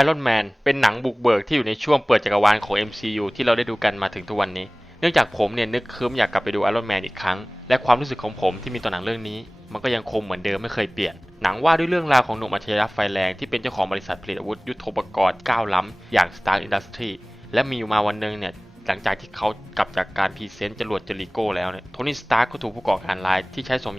Iron Man เป็นหนังบุกเบิกที่อยู่ในช่วงเปิดจักรวาลของ MCU ที่เราได้ดูกันมาถึงทุกวันนี้ เนื่องจากผมเนี่ยนึกคืมอยากกลับไปดู Iron Man อีกครั้ง และความรู้สึกของผมที่มีต่อหนังเรื่องนี้ มันก็ยังคงเหมือนเดิมไม่เคยเปลี่ยน หนังว่าด้วยเรื่องราวของหนุ่มอัจฉริยะไฟแรงที่เป็นเจ้าของบริษัทผลิตอาวุธยุทโธปกรณ์ก้าวล้ำอย่าง Star Industry และมีอยู่มาวันหนึ่งเนี่ยหลังจากที่เขากลับจากการพรีเซนต์จรวดเจริโก้แล้วเนี่ย โทนี่ สตาร์ก็ถูกผู้ก่อการร้ายที่ใช้สม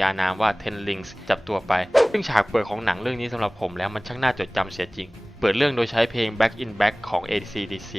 ญานามว่าเทนลิงส์จับตัวไป ซึ่งฉากเปิดของหนังเรื่องนี้สำหรับผมแล้วมันช่างน่าจดจำเสียจริง เปิดเรื่องโดยใช้เพลง Back in Back ของ ACDC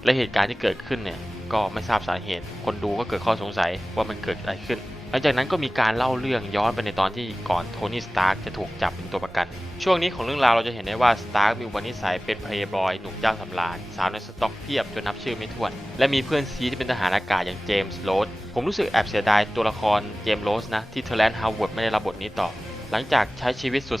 และเหตุการณ์ที่เกิดขึ้นเนี่ยก็ไม่ทราบสาเหตุ คนดูก็เกิดข้อสงสัยว่ามันเกิดอะไรขึ้น หลังจากนั้นก็มีการเล่าเรื่องย้อนไปในตอนที่ก่อนโทนี่สตาร์จะถูกจับเป็นตัวประกัน ช่วงนี้ของเรื่องราวเราจะเห็นได้ว่าสตาร์มีอุปนิสัยเป็นเพลย์บอยหนุ่มเจ้าสำราญสาวในสต็อกเพียบจนนับชื่อไม่ถ้วน และมีเพื่อนซีที่เป็นทหารอากาศอย่างเจมส์โรสผมรู้สึกแอบเสียดายตัวละครเจมส์โรสนะที่เทอร์แลนด์ฮาวเวิร์ดไม่ได้รับบทนี้ต่อ หลังจากใช้ชีวิตสุด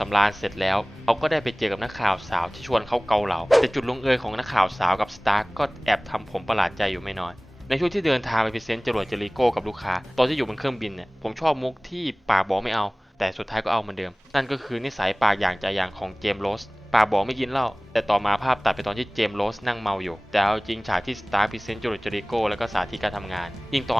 สำราญเสร็จแล้วเขาก็ได้ไปเจอกับนักข่าวสาวที่ชวนเขาเกาเหลาแต่จุดลงเอยของนักข่าวสาวกับสตาร์ก็แอบทำผมประหลาดใจอยู่ไม่น้อยในช่วงที่เดินทางไปพิเศษจรวดเจริโก้กับลูกค้า ตอนที่อยู่บนเครื่องบินเนี่ยผมชอบมุกที่ปากบอกไม่เอา แต่สุดท้ายก็เอาเหมือนเดิม นั่นก็คือนิสัยปากอย่างใจอย่างของเจมส์โรสปากบอกไม่กินเหล้า แต่ต่อมาภาพตัดไปตอนที่เจมส์โรสนั่งเมาอยู่ แต่เอาจริงฉากที่สตาร์พรีเซนต์จรวดเจริโก้แล้วก็สาธิตการทำงาน ยิ่งตอ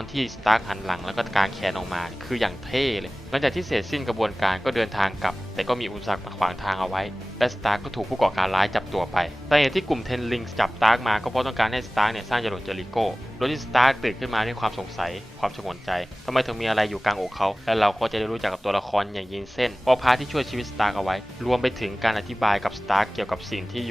นที่สตาร์หันหลังแล้วก็กางแขนออกมา คืออย่างเท่เลย หลังจากที่เสร็จสิ้นกระบวนการก็เดินทางกลับ แต่ก็มีอุปสรรคมาขวางทางเอาไว้ และสตาร์ก็ถูกผู้ก่อการร้ายจับตัวไปแต่เหตุที่กลุ่มเทนลิงจับสตาร์มาก็เพราะต้องการให้สตาร์เนี่ยสร้างจรวดเจริโก้โดยที่สตาร์ตื่นขึ้นมาด้วยความสงสัย ความชงนใจทำไมถึงมีอะไรอยู่กลางอกเขา และเราก็จะได้รู้จักกับตัวละครอย่างยินเส้นพอพาที่ช่วยชีวิตสตาร์เอาไว้ รวมไปถึงการอธิบายกับสตาร์เกี่ยวกับสิ่งที่อ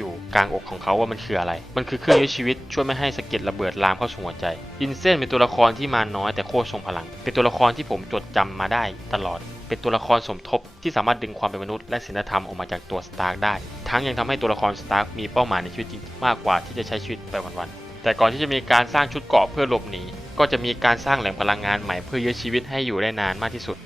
ยู่กลางอกของเขาว่ามันคืออะไร มันคือเครื่องยึดชีวิตช่วยไม่ให้สะเก็ดระเบิดลามเข้าสู่หัวใจยินเส้นเป็นตัวละครที่มาน้อยแต่โคตรทรงพลัง เป็นตัวละครที่ผมจดจำมาได้ตลอด เป็นตัวละครสมทบที่สามารถดึงความเป็นมนุษย์และศีลธรรมออกมาจากตัวสตาร์กได้ ทั้งยังทำให้ตัวละครสตาร์กมีเป้าหมายในชีวิตจริงมากกว่าที่จะใช้ชีวิตไปวันๆ แต่ก่อนที่จะมีการสร้างชุดเกราะเพื่อหลบหนี ก็จะมีการสร้างแหล่งพลังงานใหม่เพื่อยื้อชีวิตให้อยู่ได้นานมากที่สุด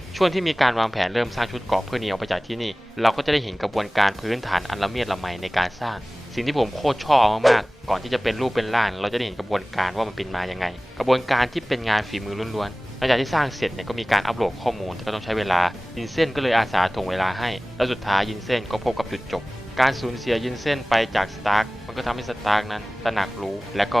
ช่วงที่มีการวางแผนเริ่มสร้างชุดเกราะเพื่อหนีออกไปจากที่นี่ เราก็จะได้เห็นกระบวนการพื้นฐานอันละเมียดละไมในการสร้าง สิ่งที่ผมโคตรชอบมากๆก่อนที่จะเป็นรูปเป็นร่าง เราจะได้เห็นกระบวนการว่ามันเป็นมาอยังไง กระบวนการที่เป็นงานฝีมือล้วนๆหลังจากที่สร้างเสร็จเนี่ยก็มีการอัปโหลดข้อมูลแต่ก็ต้องใช้เวลายินเส้นก็เลยอาสาถ่วงเวลาให้ แล้วสุดท้ายยินเส้นก็พบกับจุดจบการสูญเสียยินเส้นไปจากสตาร์กมันก็ทำให้สตาร์กนั้นตระหนักรู้ และก็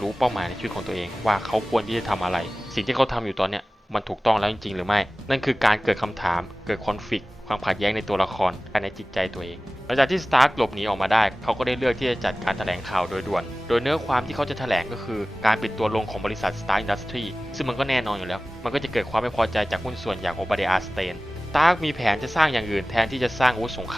รู้เป้าหมายในชีวิตของตัวเอง ว่าเขาควรที่จะทำอะไร สิ่งที่เขาทำอยู่ตอนเนี้ย มันถูกต้องแล้วจริง ๆ หรือไม่ นั่นคือการเกิดคำถามเกิดคอนฟ lict ความขัดแย้งในตัวละครภายในจิตใจตัวเอง หลังจากที่สตาร์กหลบหนีออกมาได้ เขาก็ได้เลือกที่จะจัดการแถลงข่าวโดยด่วน โดยเนื้อความที่เขาจะแถลงก็คือการปิดตัวลงของบริษัทสตาร์อินดัสทรีซึ่งมันก็แน่นอนอยู่แล้ว มันก็จะเกิดความไม่พอใจจากหุ้นส่วนอย่างโอบาเดอาสเตน ตาร์กมีแผนจะสร้างอย่างอื่นแทนที่จะสร้างอาวุธสงค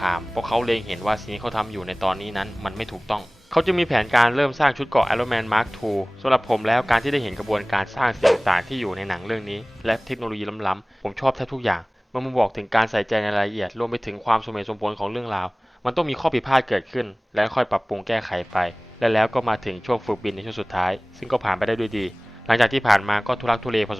ราม เพราะเขาเล็งเห็นว่าสิ่งที่เขาทำอยู่ในตอนนี้นั้นมันไม่ถูกต้อง เขาจะมีแผนการเริ่มสร้างชุดเกราะ Iron Man Mark II สำหรับผมแล้วการที่ได้เห็นกระบวนการสร้างสิ่งต่างที่อยู่ในหนังเรื่องนี้ และเทคโนโลยีล้ำๆผมชอบแทบทุกอย่างมันมาบอกถึงการใส่ใจในรายละเอียดรวมไปถึงความสมเหตุสมผลของเรื่องราว มันต้องมีข้อผิดพลาดเกิดขึ้น และค่อยปรับปรุงแก้ไขไป และแล้วก็มาถึงช่วงฝึกบินในช่วงสุดท้าย ซึ่งก็ผ่านไปได้ด้วยดี หลังจากที่ผ่านมาก็ทุรักทุเลพอ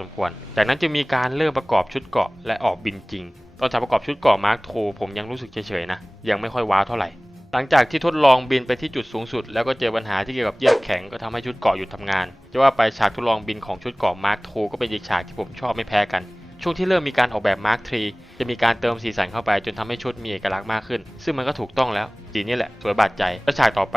สมควร จากนั้นจะมีการเริ่มประกอบชุดเกาะและออกบินจริง ตอนฉากประกอบชุดเกาะมาร์คโทผมยังรู้สึกเฉยๆนะ ยังไม่ค่อยว้าวเท่าไหร่ หลังจากที่ทดลองบินไปที่จุดสูงสุด แล้วก็เจอปัญหาที่เกี่ยวกับเยือกแข็งก็ทำให้ชุดเกาะหยุดทำงาน จะว่าไปฉากทดลองบินของชุดเกาะมาร์คโทก็เป็นอีกฉากที่ผมชอบไม่แพ้กันช่วงที่เริ่มมีการออกแบบมาร์คทรีจะมีการเติมสีสันเข้าไปจนทำให้ชุดมีเอกลักษณ์มากขึ้น ซึ่งมันก็ถูกต้องแล้วสีนี่แหละสวยบาดใจ และฉากต่อไป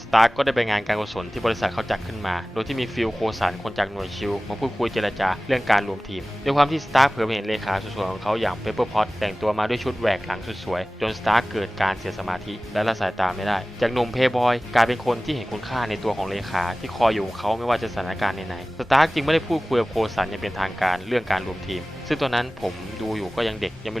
สตาร์ก็ได้ไปงานการกุศลที่บริษัทเขาจัดขึ้นมา โดยที่มีฟิลโคสันคนจากหน่วยชิลมาพูดคุยเจรจาเรื่องการรวมทีม ด้วยความที่สตาร์เผยไปเห็นเลขาสวยๆของเขาอย่างเปเปอร์พอตแต่งตัวมาด้วยชุดแหวกหลังสุดสวย จนสตาร์เกิดการเสียสมาธิและละสายตาไม่ได้ จากหนุ่มเพย์บอยกลายเป็นคนที่เห็นคุณค่าในตัวของเลขาที่คอยอยู่กับเขาไม่ว่าจะสถานการณ์ไหนๆสตาร์จึงไม่ได้พูดคุยกับโคสันอย่างเป็นทางการเรื่องการรวมทีมซึ่งตอนนั้นผมดูอยู่ก็ยังเด็กยังไม่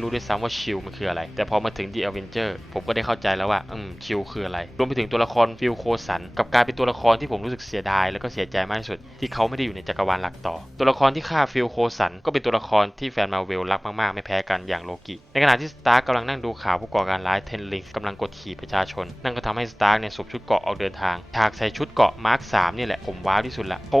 รู้ด้วยซ้ำว่าชิลมันคืออะไร แต่พอมาถึง The Avenger ผมก็ได้เข้าใจแล้วว่าอืมชิลคืออะไร รวมไปถึงตัวละครฟิลโคสันกับการเป็นตัวละครที่ผมรู้สึกเสียดาย แล้วก็เสียใจมากที่สุดที่เขาไม่ได้อยู่ในจักรวาลหลักต่อ ตัวละครที่ฆ่าฟิลโคสันก็เป็นตัวละครที่แฟนมาเวลรักมากๆ ไม่แพ้กันอย่างโลกิในขณะที่สตาร์กำลังนั่งดูข่าวผู้ก่อการร้ายเทนลิงกำลังกดขี่ประชาชน นั่นก็ทำให้สตาร์กเนี่ยสวมชุดเกาะออกเดินทางฉากใส่ชุดเกาะมาร์ค3นี่แหละผมว้าวที่สุดละเพราะ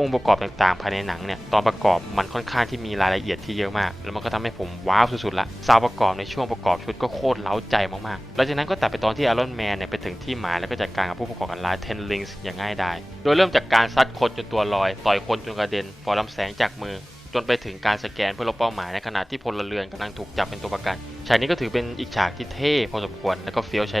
องค์ประกอบต่างๆ ภายในหนังเนี่ยตอนประกอบมันค่อนข้างที่มีรายละเอียดที่เยอะมาก แล้วมันก็ทำให้ผมว้าวสุดๆละซาวประกอบในช่วงประกอบชุดก็โคตรเล้าใจมากๆหลังจากนั้นก็ตัดไปตอนที่อารอนแมนเนี่ยไปถึงที่หมายแล้วก็จัดการกับผู้ประกอบการร้ายเทนลิงส์อย่างง่ายดาย โดยเริ่มจากการซัดคนจนตัวลอย ต่อยคนจนกระเด็นปล่อยลำแสงจากมือ จนไปถึงการสแกนเพื่อลบเป้าหมายในขณะที่พลเรือนกำลังถูกจับเป็นตัวประกัน ฉากนี้ก็ถือเป็นอีกฉากที่เท่พอสมควรแล้วก็เฟี้ยวใช้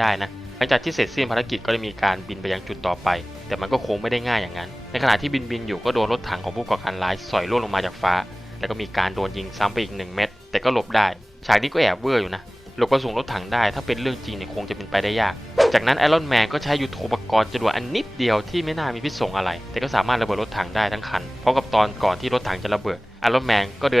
ได้นะหลังจากที่เสร็จสิ้นภารกิจก็ได้มีการบินไปยังจุดต่อไป แต่มันก็คงไม่ได้ง่ายอย่างนั้น ในขณะที่บินบินอยู่ก็โดนรถถังของผู้ก่อการร้ายสอยล่วงลงมาจากฟ้า แล้วก็มีการโดนยิงซ้ำไปอีกหนึ่งเม็ดแต่ก็หลบได้ ฉากนี้ก็แอบเวอร์อยู่นะ หลบกระสุนรถถังได้ ถ้าเป็นเรื่องจริงเนี่ยคงจะเป็นไปได้ยาก จากนั้นไอรอนแมนก็ใช้ยุทโธปกรณ์จรวดอันนิดเดียวที่ไม่น่ามีพิษสงอะไร แต่ก็สามารถระเบิดรถถังได้ทั้งคัน เพราะกับตอนก่อนที่รถถังจะระเบิดไอรอนแมนก็เดิ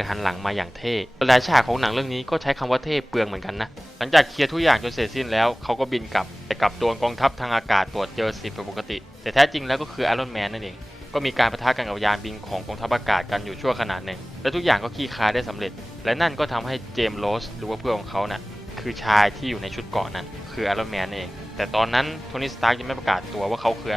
นหันหลังมาอย่างเท่หลายฉากของหนังเรื่องนี้ก็ใช้คำว่าเท่เปลืองเหมือนกันนะ หลังจากเคลียร์ทุกอย่างจนเสร็จสิ้นแล้วเขาก็บินกลับ แต่กลับโดนกองทัพทางอากาศตรวจเจอสิ่งผิดปกติ แต่แท้จริงแล้วก็คือไอรอนแมนนั่นเองก็มีการประทะกันกับยานบินของกองทัพอากาศกันอยู่ชั่วขณะหนึ่ง และทุกอย่างก็คลี่คลายได้สำเร็จ และนั่นก็ทำให้เจมส์โรสหรือว่าเพื่อนของเขาน่ะ คือชายที่อยู่ในชุดเกาะนั้น คือไอรอนแมนเอง แต่ตอนนั้นโทนี่สตาร์กยังไม่ประกาศตัวว่าเขาคือไอ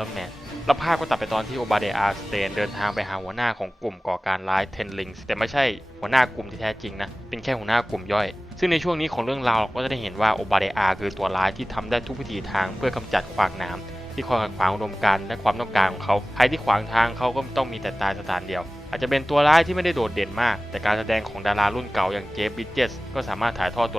รอนแมนแล้วภาพก็ตัดไปตอนที่โอบาเดอาสเตนเดินทางไปหาหัวหน้าของกลุ่มก่อการร้ายเทนลิงส์แต่ไม่ใช่หัวหน้ากลุ่มที่แท้จริงนะ เป็นแค่หัวหน้ากลุ่มย่อย ซึ่งในช่วงนี้ของเรื่องราวเราก็จะได้เห็นว่าโอบาเดอาคือตัวร้ายที่ทำได้ทุกวิถีทางเพื่อกำจัดขวากน้ำที่คอยขัดขวางอุดมการณ์และความต้องการของเขา ใครที่ขวางทางเขาก็ต้องมีแต่ตายสถานเดียว อาจจะเป็นตัวร้ายที่ไม่ได้โดดเด่นมาก แต่การแสดงของดารารุ่นเก่าอย่างเจฟบิดเจสก็สามารถถ่ายทอดตั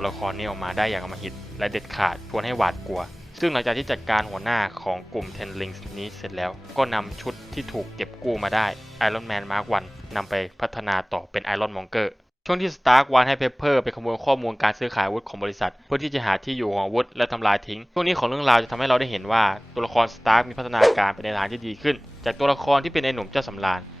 วละครนี้ออกมาได้อย่างอมหิต และเด็ดขาดชวนให้หวาดกลัว ซึ่งหลังจากที่จัดการหัวหน้าของกลุ่มเทนลิงส์นี้เสร็จแล้ว ก็นำชุดที่ถูกเก็บกู้มาได้ไอรอนแมนมาร์กวันนำไปพัฒนาต่อเป็นไอรอนมองเกอร์ ช่วงที่สตาร์กวานให้เพปเปอร์ไปขโมยข้อมูลการซื้อขายอาวุธของบริษัท เพื่อที่จะหาที่อยู่ของอาวุธและทำลายทิ้ง ช่วงนี้ของเรื่องราวจะทำให้เราได้เห็นว่าตัวละครสตาร์กมีพัฒนาการไปในทางที่ดีขึ้น จากตัวละครที่เป็นไอ้หนุ่มเจ้าสำราญใ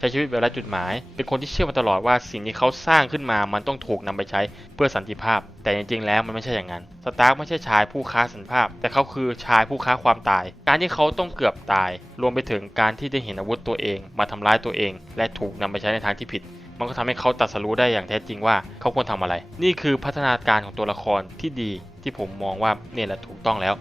ช้ชีวิตแบบไร้จุดหมาย เป็นคนที่เชื่อมาตลอดว่าสิ่งที่เขาสร้างขึ้นมามันต้องถูกนำไปใช้เพื่อสันติภาพ แต่จริงๆแล้วมันไม่ใช่อย่างนั้นสตาร์กไม่ใช่ชายผู้ค้าสันติภาพ แต่เขาคือชายผู้ค้าความตาย การที่เขาต้องเกือบตาย รวมไปถึงการที่ได้เห็นอาวุธตัวเอง มาทำร้ายตัวเอง และถูกนำไปใช้ในทางที่ผิด มันก็ทำให้เขาตัดสรู้ได้อย่างแท้จริงว่าเขาควรทำอะไร นี่คือพัฒนาการของตัวละครที่ดีที่ผมมองว่าเนี่ยแหละถูกต้องแล้ว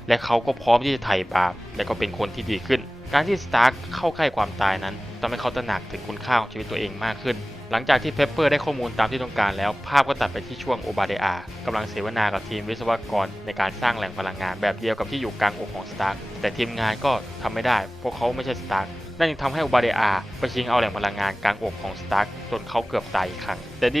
และเขาก็พร้อมที่จะไถ่บาปและก็เป็นคนที่ดีขึ้น การที่สตาร์คเข้าใกล้ความตายนั้นทำให้เขาตระหนักถึงคุณค่าของชีวิตตัวเองมากขึ้น หลังจากที่เพปเปอร์ได้ข้อมูลตามที่ต้องการแล้ว ภาพก็ตัดไปที่ช่วงโอบาเดอากำลังเสวนากับทีมวิศวกรในการสร้างแหล่งพลังงานแบบเดียวกับที่อยู่กลางอกของสตาร์คแต่ทีมงานก็ทำไม่ได้เพราะเขาไม่ใช่สตาร์คนั่นจึงทำให้อุบาเดอาไปชิงเอาแหล่งพลังงานกลางอกของสตาร์กจนเขาเกือบตายอีกครั้ง แต่ดี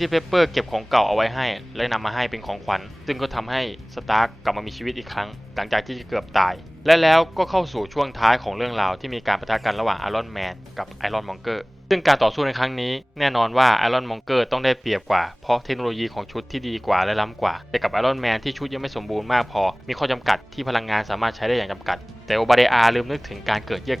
ที่เปเปอร์เก็บของเก่าเอาไว้ให้ และนำมาให้เป็นของขวัญ ซึ่งก็ทำให้สตาร์กกลับมามีชีวิตอีกครั้ง หลังจากที่เกือบตาย และแล้วก็เข้าสู่ช่วงท้ายของเรื่องราวที่มีการปะทะกันระหว่างไอรอนแมนกับไอรอนมองเกอร์ซึ่งการต่อสู้ในครั้งนี้แน่นอนว่าไอรอนมองเกอร์ต้องได้เปรียบกว่า เพราะเทคโนโลยีของชุดที่ดีกว่าและล้ำกว่า แต่กับไอรอนแมนที่ชุดยังไม่สมบูรณ์มากพอ มีข้อจำกัดที่พลังงานสามารถใช้ได้อย่างจำกัด แต่โอบาเดอาลืมนึกถึงการเกิดเยือก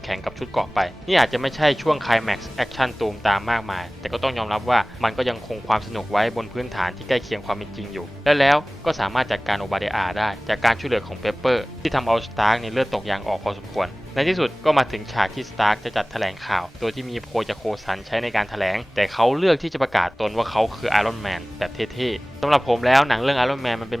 แข็งกับชุดเกาะไป นี่อาจจะไม่ใช่ช่วงคลแม็กซ์แอคชั่นตูมตามมากมาย แต่ก็ต้ององยอมรับว่ามันก็ยังคงความสนุกไว้บนพื้นฐานที่ใกล้เคียงความเป็นจริงอยู่ และแล้วก็สามารถจัดการโอบาเดอาได้ จากการช่วยเหลือของเปปเปอร์ ที่ทำเอาสตาร์กในเลือดตกยางออกพอสมควร ในที่สุดก็มาถึงฉากที่สตาร์กจะจัดแถลงข่าว โดยที่มีโพจากโคสันใช้ในการแถลง แต่เขาเลือกที่จะประกาศตนว่าเขาคือไอรอนแมนแบบเท่ๆสำหรับผมแล้วหนังเรื่องไอรอนแมนมันเป็น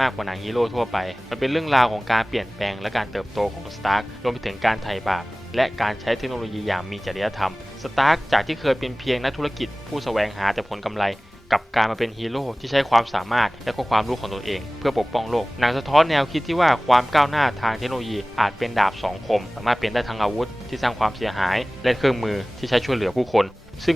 มากกว่าหนังฮีโร่ทั่วไป มันเป็นเรื่องราวของการเปลี่ยนแปลงและการเติบโตของสตาร์กรวมไปถึงการไถ่บาป และการใช้เทคโนโลยีอย่างมีจริยธรรม สตาร์กจากที่เคยเป็นเพียงนักธุรกิจผู้แสวงหาแต่ผลกำไร กับการมาเป็นฮีโร่ที่ใช้ความสามารถและก็ความรู้ของตนเอง เพื่อปกป้องโลกหนังสะท้อนแนวคิดที่ว่าความก้าวหน้าทางเทคโนโลยีอาจเป็นดาบสองคม สามารถเป็นได้ทั้งอาวุธ ที่สร้างความเสียหาย และเครื่องมือที่ใช้ช่วยเหลือผู้คน ซึ่ง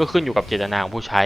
ก็ขึ้นอยู่กับเจตนาของผู้ใช้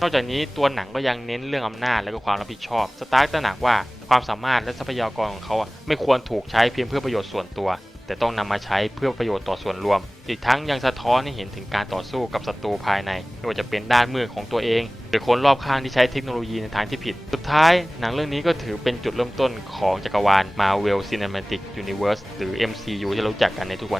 นอกจากนี้ตัวหนังก็ยังเน้นเรื่องอำนาจและก็ความรับผิดชอบ สตาร์กตระหนักว่าความสามารถและทรัพยากรของเขาไม่ควรถูกใช้เพียงเพื่อประโยชน์ส่วนตัว แต่ต้องนำมาใช้เพื่อประโยชน์ต่อส่วนรวม อีกทั้งยังสะท้อนให้เห็นถึงการต่อสู้กับศัตรูภายในไม่ว่าจะเป็นด้านมืดของตัวเอง หรือคนรอบข้างที่ใช้เทคโนโลยีในทางที่ผิด สุดท้ายหนังเรื่องนี้ก็ถือเป็นจุดเริ่มต้นของจักรวาล Marvel Cinematic Universe หรือ MCU ที่เรารู้จักกันในทุกวั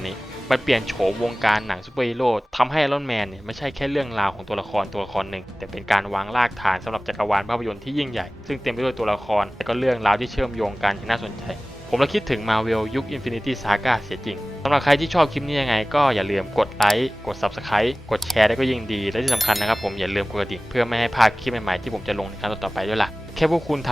นนี้ มันเปลี่ยนโฉมวงการหนังซูเปอร์ฮีโร่ทำให้ไอรอนแมนเนี่ยไม่ใช่แค่เรื่องราวของตัวละครตัวละครหนึ่ง แต่เป็นการวางรากฐานสำหรับจักรวาลภาพยนตร์ที่ยิ่งใหญ่ ซึ่งเต็มไปด้วยตัวละคร และก็เรื่องราวที่เชื่อมโยงกันที่น่าสนใจ ผมละคิดถึงมาเวลยุค Infinity Saga เสียจริงสำหรับใครที่ชอบคลิปนี้ยังไง ก็อย่าลืมกดไลค์กด Subscribe กดแชร์ได้ก็ยิ่งดี และที่สำคัญนะครับผมอย่าลืมกดกระดิ่งเพื่อไม่ให้พลาดคลิปใหม่ๆที่ผมจะลงในครั้งต่อๆไปด้วยล่ะแค่พวกคุณท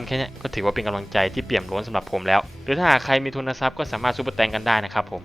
ำแค่นี้ก็ถือว่าเป็นกำลังใจที่เปี่ยมล้นสำหรับผมแล้ว หรือถ้าหากใครมีทุนทรัพย์ก็สามารถซูเปอร์แตงกันได้นะครับผม